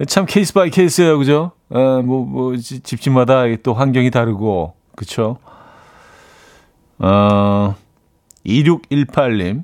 참 case by case예요, 그죠? 에, 뭐, 뭐, 지- 집집마다 또 환경이 다르고, 그쵸? 어, 2618님.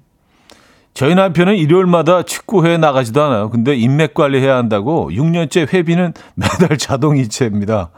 저희 남편은 일요일마다 축구회에 나가지도 않아요. 근데 인맥 관리해야 한다고 6년째 회비는 매달 자동이체입니다.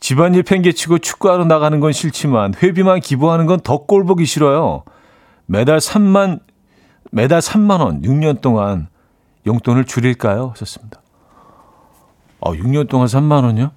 집안일 팽개치고 축구하러 나가는 건 싫지만 회비만 기부하는 건 더 꼴보기 싫어요. 매달 3만, 매달 3만 원, 6년 동안 용돈을 줄일까요? 하셨습니다. 아, 6년 동안 3만 원이요?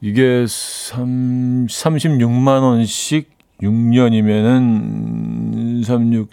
이게 3, 36만 원씩 6년이면은 36,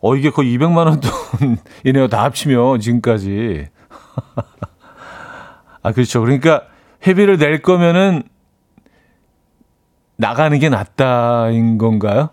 어, 이게 거의 200만 원 돈이네요. 다 합치면 지금까지. 아, 그렇죠. 그러니까 회비를 낼 거면은 나가는 게 낫다인 건가요?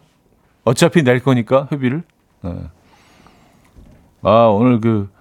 어차피 낼 거니까 회비를. 네. 아, 오늘 그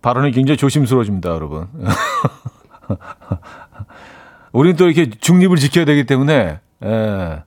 발언이 굉장히 조심스러워집니다, 여러분. 우리는 또 이렇게 중립을 지켜야 되기 때문에, 예.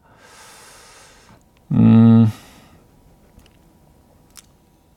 음,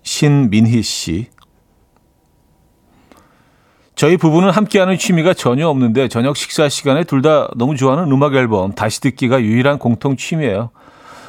신민희 씨. 저희 부부는 함께하는 취미가 전혀 없는데 저녁 식사 시간에 둘 다 너무 좋아하는 음악 앨범 다시 듣기가 유일한 공통 취미예요.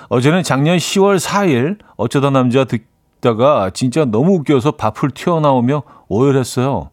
어제는 작년 10월 4일 어쩌다 남자 듣다가 진짜 너무 웃겨서 밥풀 튀어나오며 오열했어요.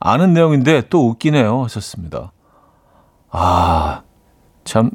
아는 내용인데 또 웃기네요. 하셨습니다. 아, 참,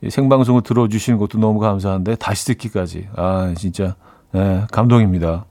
이 생방송을 들어주시는 것도 너무 감사한데, 다시 듣기까지. 아, 진짜, 네, 감동입니다.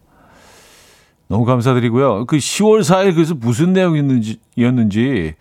너무 감사드리고요. 그 10월 4일 그래서 무슨 내용이었는지,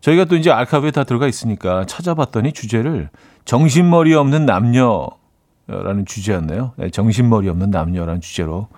저희가 또 이제 알카브에 다 들어가 있으니까 찾아봤더니 주제를 정신머리 없는 남녀라는 주제였네요. 네, 정신머리 없는 남녀라는 주제로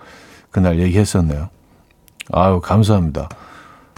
그날 얘기했었네요. 아유, 감사합니다.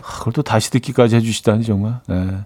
아, 그걸 또 다시 듣기까지 해주시다니 정말. 네.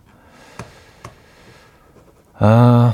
아,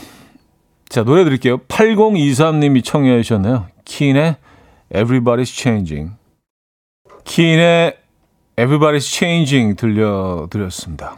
자 노래 드릴게요. 8023님이 청해 주셨네요. 킨의 Everybody's Changing. 킨의 Everybody's Changing 들려드렸습니다.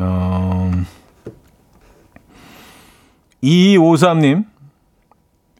음, 2253님.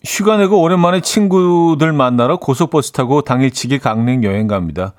휴가 내고 오랜만에 친구들 만나러 고속버스 타고 당일치기 강릉 여행 갑니다.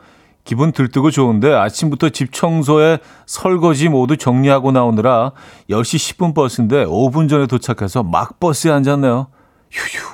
기분 들뜨고 좋은데 아침부터 집 청소에 설거지 모두 정리하고 나오느라 10시 10분 버스인데 5분 전에 도착해서 막 버스에 앉았네요. 휴휴.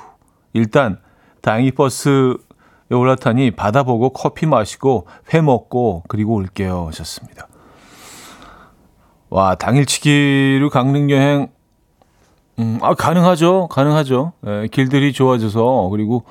일단 다행히 버스에 올라타니 바다 보고 커피 마시고 회 먹고 그리고 올게요 하셨습니다. 와 당일치기로 강릉 여행 음, 아 가능하죠 가능하죠 예, 길들이 좋아져서 그리고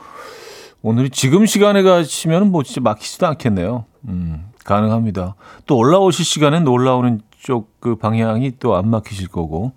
오늘이 지금 시간에 가시면 뭐 진짜 막히지도 않겠네요. 음, 가능합니다. 또 올라오실 시간엔 올라오는 쪽 그 방향이 또 안 막히실 거고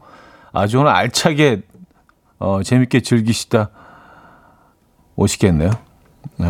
아주 오늘 알차게 어, 재밌게 즐기시다 오시겠네요. 네.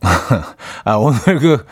아 오늘 그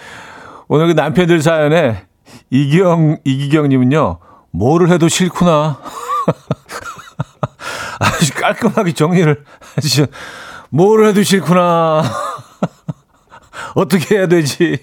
오늘 그 남편들 사연에 이기영 이기경님은요 뭐를 해도 싫구나. 아주 깔끔하게 정리를 하시죠. 뭘 해도 싫구나. 어떻게 해야 되지?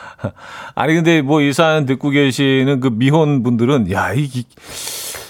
아니, 근데 뭐 이 사연 듣고 계시는 그 미혼 분들은, 야, 이,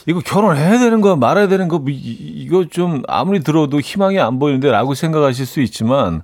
이거 결혼해야 되는 거야, 말아야 되는 거, 이거 좀 아무리 들어도 희망이 안 보이는데 라고 생각하실 수 있지만,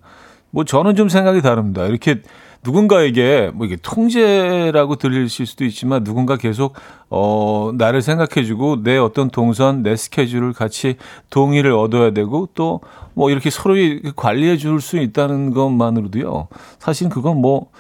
뭐 저는 좀 생각이 다릅니다. 이렇게 누군가에게 뭐 이게 통제라고 들리실 수도 있지만 누군가 계속 어 나를 생각해주고 내 어떤 동선, 내 스케줄을 같이 동의를 얻어야 되고 또 뭐 이렇게 서로 관리해 줄 수 있다는 것만으로도요. 사실 그건 뭐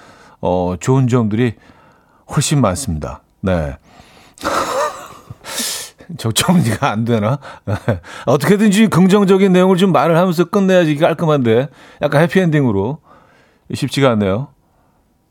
어 좋은 점들이 훨씬 많습니다. 네. 저 정리가 안 되나? 어떻게든지 긍정적인 내용을 좀 말을 하면서 끝내야지 깔끔한데 약간 해피엔딩으로 쉽지가 않네요.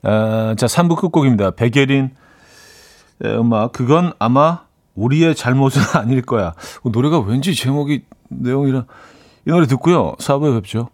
아, 자, 3부 끝곡입니다. 백예린 음악. 그건 아마 우리의 잘못은 아닐 거야. 그 노래가 왠지 제목이 내용이랑 이 노래 듣고요. 4부에 뵙죠.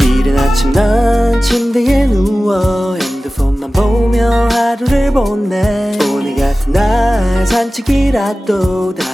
이른 아침 난 침대에 누워 핸드폰만 보며 하루를 보내 오늘 같은 날 산책이라도 다녀올까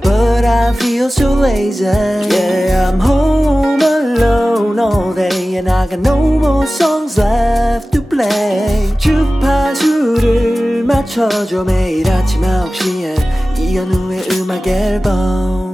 But I feel so lazy Yeah I'm home alone all day And I got no more songs left to play 주파수를 맞춰줘 매일 아침 9시에 이현우의 음악 앨범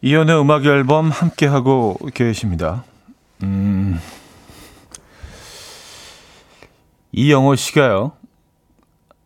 이연의 음악 앨범 함께 하고 계십니다. 음. 이영호 씨가요.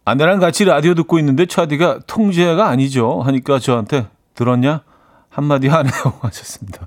아내랑 같이 라디오 듣고 있는데 차디가 통제가 아니죠. 하니까 저한테 들었냐? 한마디 하네요. 하셨습니다.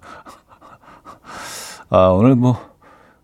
아, 오늘 뭐,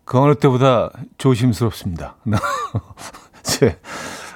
그 어느 때보다 조심스럽습니다. 제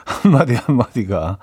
한마디 한마디가.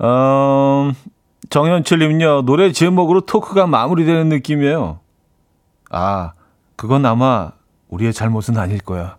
음, 정현철님은요, 노래 제목으로 토크가 마무리되는 느낌이에요. 아, 그건 아마 우리의 잘못은 아닐 거야.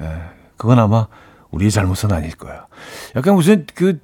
예, 그건 아마 우리의 잘못은 아닐 거야. 약간 무슨 그,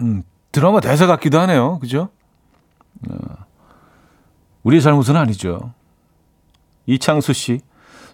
음, 드라마 대사 같기도 하네요. 그죠? 어, 우리의 잘못은 아니죠. 이창수 씨,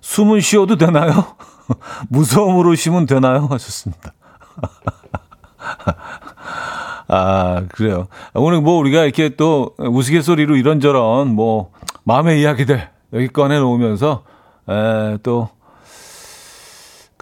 숨은 쉬어도 되나요? 무서움으로 쉬면 되나요? 하셨습니다. 아, 그래요. 오늘 뭐 우리가 이렇게 또 우스갯소리로 이런저런 뭐 마음의 이야기들 여기 꺼내 놓으면서 에, 또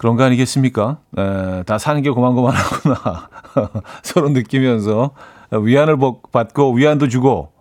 그런 거 아니겠습니까? 에, 다 사는 게 고만고만하구나. 서로 느끼면서 위안을 받- 받고 위안도 주고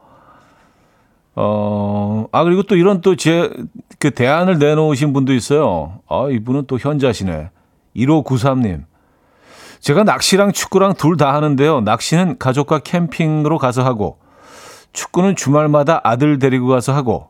어, 아, 그리고 또 이런 또 제, 그 대안을 내놓으신 분도 있어요. 아, 이분은 또 현자시네. 1593님. 제가 낚시랑 축구랑 둘 다 하는데요. 낚시는 가족과 캠핑으로 가서 하고, 축구는 주말마다 아들 데리고 가서 하고,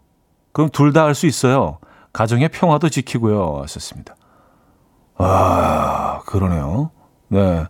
그럼 둘 다 할 수 있어요. 가정의 평화도 지키고요. 하셨습니다. 아, 그러네요. 네.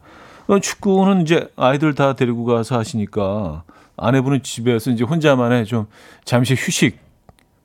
어, 축구는 이제 아이들 다 데리고 가서 하시니까 아내분은 집에서 이제 혼자만의 좀 잠시 휴식,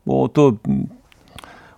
뭐또 음,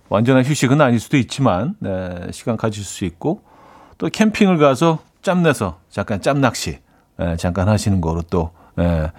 완전한 휴식은 아닐 수도 있지만 네, 시간 가질 수 있고 또 캠핑을 가서 짬내서 잠깐 짬낚시 예, 잠깐 하시는 거로 또 예,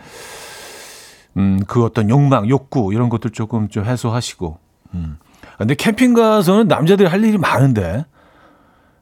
음, 그 어떤 욕망, 욕구 이런 것들 조금 좀 해소하시고. 음. 근데 캠핑 가서는 남자들이 할 일이 많은데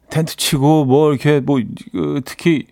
텐트 치고 뭐 이렇게 뭐 그, 특히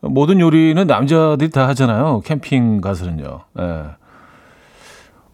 모든 요리는 남자들이 다 하잖아요. 캠핑 가서는요. 예.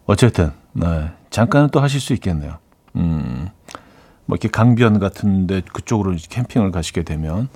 어쨌든 네. 잠깐은 또 하실 수 있겠네요. 음. 뭐 이렇게 강변 같은데 그쪽으로 캠핑을 가시게 되면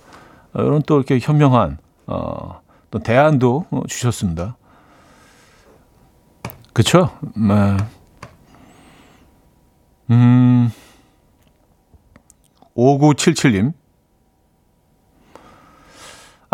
어, 이런 또 이렇게 현명한 어, 또 대안도 어, 주셨습니다. 그쵸? 네. 음, 5977님.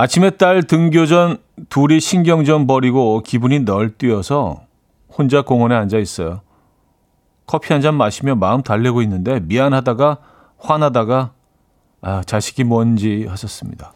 아침에 딸 등교 전 둘이 신경 좀 버리고 기분이 널뛰어서 혼자 공원에 앉아 있어요. 커피 한 잔 마시며 마음 달래고 있는데 미안하다가 화나다가 아, 자식이 뭔지 하셨습니다.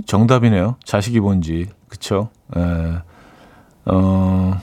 정답이네요. 자식이 뭔지. 그쵸? 에, 어,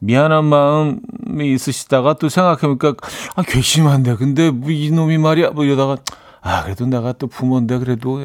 미안한 마음이 있으시다가 또 생각해보니까, 아, 괘씸한데. 근데 뭐 이놈이 말이야. 뭐 이러다가, 아, 그래도 내가 또 부모인데 그래도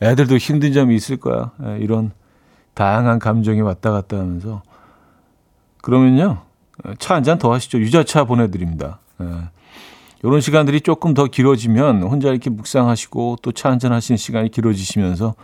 애들도 힘든 점이 있을 거야. 에, 이런 다양한 감정이 왔다 갔다 하면서. 그러면요, 차 한 잔 더 하시죠. 유자차 보내드립니다. 예. 이런 시간들이 조금 더 길어지면 혼자 이렇게 묵상하시고 또 차 한 잔 하시는 시간이 길어지시면서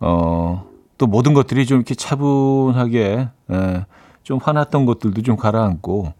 어, 또 모든 것들이 좀 이렇게 차분하게 예, 좀 화났던 것들도 좀 가라앉고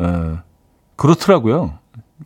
예, 그렇더라고요.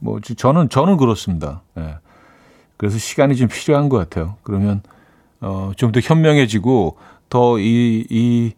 뭐 저- 저는 저는 그렇습니다. 예. 그래서 시간이 좀 필요한 것 같아요. 그러면 어, 좀 더 현명해지고 더 이 이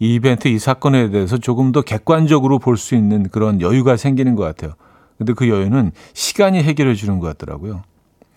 이 이벤트, 이 사건에 대해서 조금 더 객관적으로 볼 수 있는 그런 여유가 생기는 것 같아요. 근데 그 여유는 시간이 해결해 주는 것 같더라고요.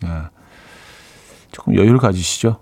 예. 조금 여유를 가지시죠.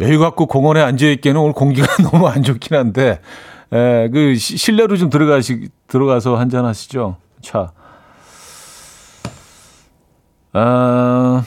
여유 갖고 공원에 앉아 있기에는 오늘 공기가 너무 안 좋긴 한데, 에, 그 시- 실내로 좀 들어가시 들어가서 한잔 하시죠. 차. 아,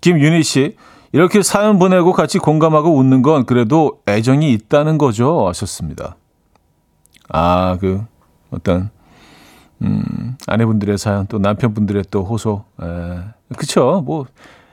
김윤희 씨, 이렇게 사연 보내고 같이 공감하고 웃는 건 그래도 애정이 있다는 거죠. 하셨습니다. 아, 그 어떤 음, 아내분들의 사연 또 남편분들의 또 호소. 에, 그쵸. 뭐,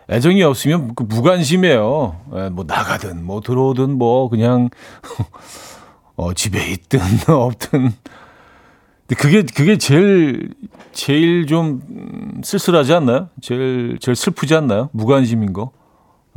애정이 없으면 그 무관심해요. 에, 뭐, 나가든, 뭐, 들어오든, 뭐, 그냥, 어, 집에 있든, 없든. 근데 그게, 그게 제일, 제일 좀 음, 쓸쓸하지 않나요? 제일, 제일 슬프지 않나요? 무관심인 거.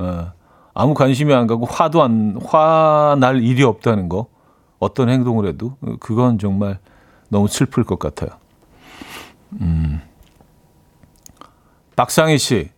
에, 아무 관심이 안 가고 화도 안, 화날 일이 없다는 거. 어떤 행동을 해도. 어, 그건 정말 너무 슬플 것 같아요. 음. 박상희 씨.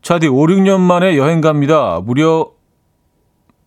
차디 5, 6년 만에 여행 갑니다. 무려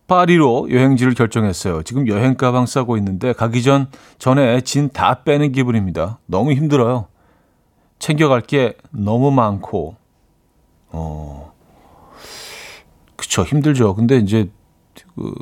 파리로 여행지를 결정했어요. 지금 여행 가방 싸고 있는데 가기 전 전에 진 다 빼는 기분입니다. 너무 힘들어요. 챙겨갈 게 너무 많고. 어. 그쵸 힘들죠. 근데 이제 그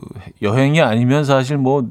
여행이 아니면 사실 뭐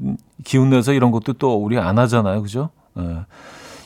기운 내서 이런 것도 또 우리 안 하잖아요. 그죠? 예.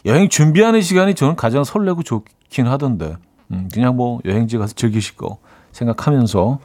여행 준비하는 시간이 저는 가장 설레고 좋긴 하던데. 음, 그냥 뭐 여행지 가서 즐기실 거 생각하면서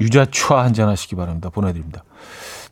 유자차 한잔 하시기 바랍니다. 보내드립니다.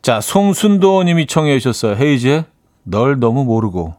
자, 송순도 님이 청해 주셨어요. 헤이즈의 널 너무 모르고.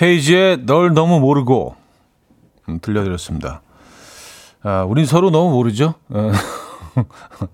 헤이즈의 널 너무 모르고. 음, 들려드렸습니다. 아, 우린 서로 너무 모르죠? 어.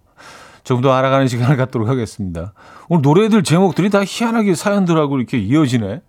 조금 더 알아가는 시간을 갖도록 하겠습니다. 오늘 노래들 제목들이 다 희한하게 사연들하고 이렇게 이어지네.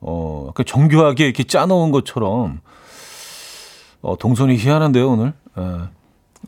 어, 그 정교하게 이렇게 짜놓은 것처럼 어, 동선이 희한한데요, 오늘. 예.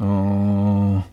어,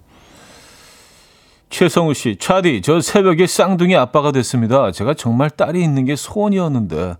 최성우 씨, 차디, 저 새벽에 쌍둥이 아빠가 됐습니다. 제가 정말 딸이 있는 게 소원이었는데,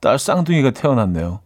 딸 쌍둥이가 태어났네요.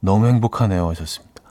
너무 행복하네요. 하셨습니다.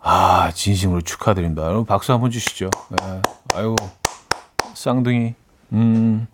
아, 진심으로 축하드립니다. 여러분, 박수 한번 주시죠. 예. 아이고, 쌍둥이. 음,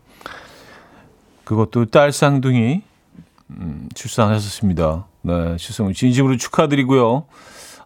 그것도 딸 쌍둥이, 음, 출산하셨습니다. 네, 최성우 진심으로 축하드리고요.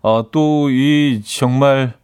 아, 또, 이, 정말,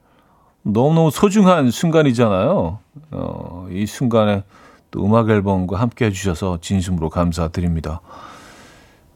너무너무 소중한 순간이잖아요. 어, 이 순간에 또 음악 앨범과 함께 해주셔서 진심으로 감사드립니다.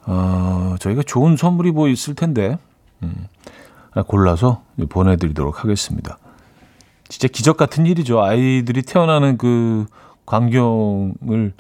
어, 저희가 좋은 선물이 뭐 있을 텐데, 음, 하나 골라서 보내드리도록 하겠습니다. 진짜 기적 같은 일이죠. 아이들이 태어나는 그 광경을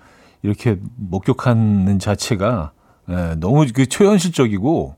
이렇게 목격하는 자체가 예, 너무 그 초현실적이고,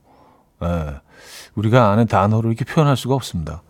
예, 우리가 아는 단어로 이렇게 표현할 수가 없습니다.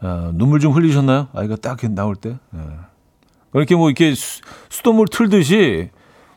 어, 눈물 좀 흘리셨나요? 아이가 딱 나올 때. 예. 그렇게 뭐 이렇게 수, 수돗물 틀듯이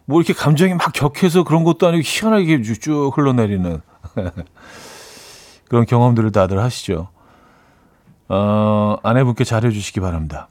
뭐 이렇게 감정이 막 격해서 그런 것도 아니고 희한하게 쭉 흘러내리는 그런 경험들을 다들 하시죠. 어, 아내분께 잘해주시기 바랍니다.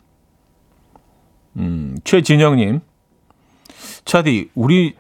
음, 최진영님, 차디, 우리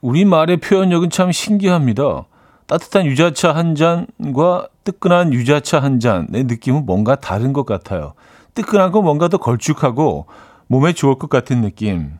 우리 말의 표현력은 참 신기합니다. 따뜻한 유자차 한 잔과 뜨끈한 유자차 한 잔의 느낌은 뭔가 다른 것 같아요. 뜨끈한 건 뭔가 더 걸쭉하고 몸에 좋을 것 같은 느낌.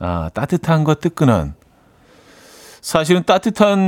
아, 따뜻한 거 뜨끈한. 사실은 따뜻한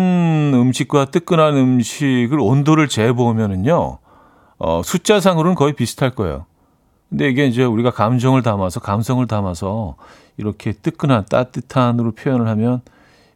음식과 뜨끈한 음식을 온도를 재보면은요, 어, 숫자상으로는 거의 비슷할 거예요. 근데 이게 이제 우리가 감정을 담아서, 감성을 담아서 이렇게 뜨끈한, 따뜻한으로 표현을 하면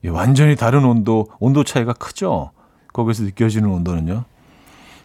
예, 완전히 다른 온도, 온도 차이가 크죠? 거기서 느껴지는 온도는요.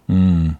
음,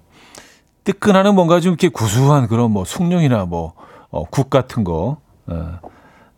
뜨끈하는 뭔가 좀 이렇게 구수한 그런 뭐 숭늉이나 뭐, 어, 국 같은 거, 어,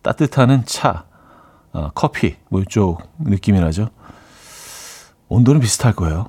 따뜻하는 차, 어, 커피, 뭐 이쪽 느낌이 나죠. 온도는 비슷할 거예요.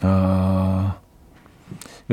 아,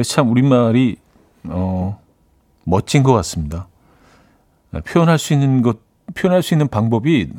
참 우리말이, 어, 멋진 것 같습니다. 표현할 수 있는 것, 표현할 수 있는 방법이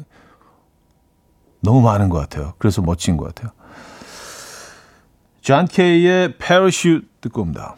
너무 많은 것 같아요. 그래서 멋진 것 같아요. 존 케이의 Parachute 듣고 옵니다.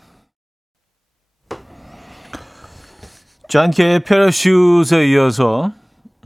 존 케이의 Parachute에 이어서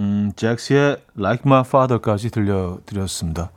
음, 잭스의 Like My Father까지 들려드렸습니다.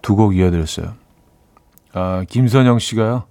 두 곡 이어드렸어요. 아, 김선영 씨가요.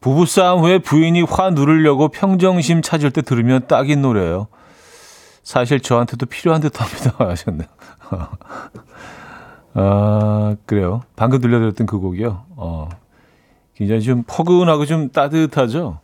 부부싸움 후에 부인이 화 누르려고 평정심 찾을 때 들으면 딱인 노래예요. 사실 저한테도 필요한 듯 합니다. 하셨네요. 아, 그래요. 방금 들려드렸던 그 곡이요. 어, 굉장히 좀 포근하고 좀 따뜻하죠.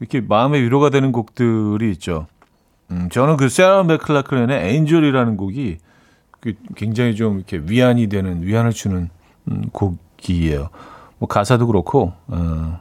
이렇게 마음의 위로가 되는 곡들이 있죠. 음, 저는 그 세라 맥클라크렌의 엔젤이라는 곡이 그 굉장히 좀 이렇게 위안이 되는, 위안을 주는 음, 곡이에요. 뭐 가사도 그렇고, 어,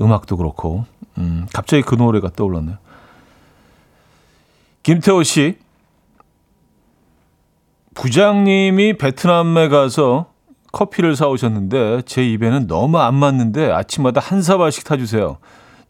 음악도 그렇고, 음, 갑자기 그 노래가 떠올랐네요. 김태호 씨, 부장님이 베트남에 가서 커피를 사오셨는데 제 입에는 너무 안 맞는데 아침마다 한 사발씩 타주세요.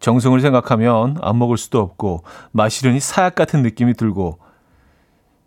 정성을 생각하면 안 먹을 수도 없고 마시려니 사약 같은 느낌이 들고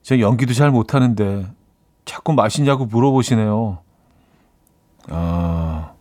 제 연기도 잘 못하는데 자꾸 마시냐고 물어보시네요. 아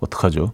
어떡하죠?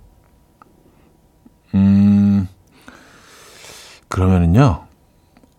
음 그러면은요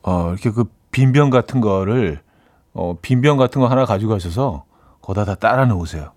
어 이렇게 그 빈병 같은 거를 어, 빈병 같은 거 하나 가지고 가셔서 거기다 다 따라 놓으세요.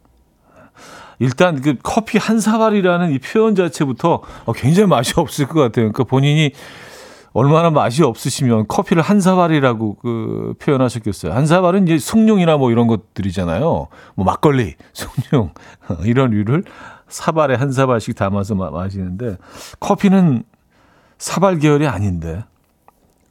일단 그 커피 한 사발이라는 이 표현 자체부터 어, 굉장히 맛이 없을 것 같아요. 그러니까 본인이 얼마나 맛이 없으시면 커피를 한 사발이라고 그 표현하셨겠어요. 한 사발은 이제 숭늉이나 뭐 이런 것들이잖아요. 뭐 막걸리, 숭늉 이런 류를 사발에 한 사발씩 담아서 마, 마시는데 커피는 사발 계열이 아닌데.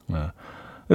네.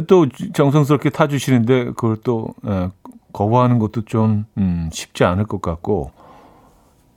또 정성스럽게 타주시는데 그걸 또 예, 거부하는 것도 좀 음, 쉽지 않을 것 같고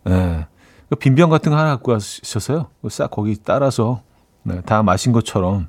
예. 그 빈병 같은 거 하나 갖고 가셨어요. 싹 거기 따라서 네, 다 마신 것처럼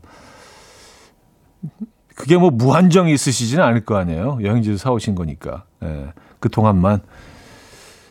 그게 뭐 무한정이 있으시지는 않을 거 아니에요. 여행지에서 사오신 거니까 예. 그 동안만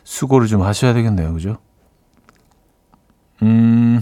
수고를 좀 하셔야 되겠네요, 그죠? 음,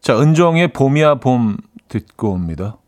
자 은정의 봄이야 봄 듣고 옵니다.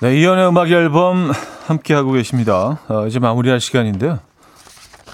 네, 이연의 음악 앨범 함께 하고 계십니다. 어, 이제 마무리할 시간인데요.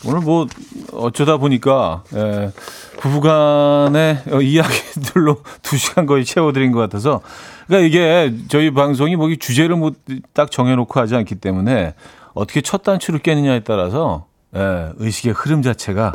오늘 뭐 어쩌다 보니까 예, 부부간의 어, 이야기들로 두 시간 거의 채워드린 것 같아서 그러니까 이게 저희 방송이 뭐 주제를 뭐 딱 정해놓고 하지 않기 때문에 어떻게 첫 단추를 깨느냐에 따라서 예, 의식의 흐름 자체가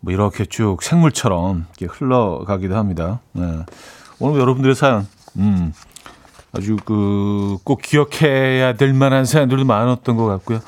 뭐 이렇게 쭉 생물처럼 이렇게 흘러가기도 합니다. 예. 오늘 여러분들의 사연, 음, 아주 그 꼭 기억해야 될 만한 사연들도 많았던 것 같고요.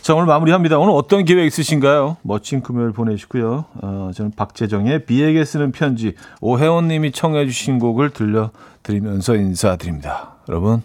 자 오늘 마무리합니다. 오늘 어떤 계획 있으신가요? 멋진 금요일 보내시고요. 어, 저는 박재정의 비에게 쓰는 편지 오혜원님이 청해주신 곡을 들려드리면서 인사드립니다. 여러분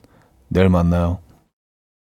내일 만나요.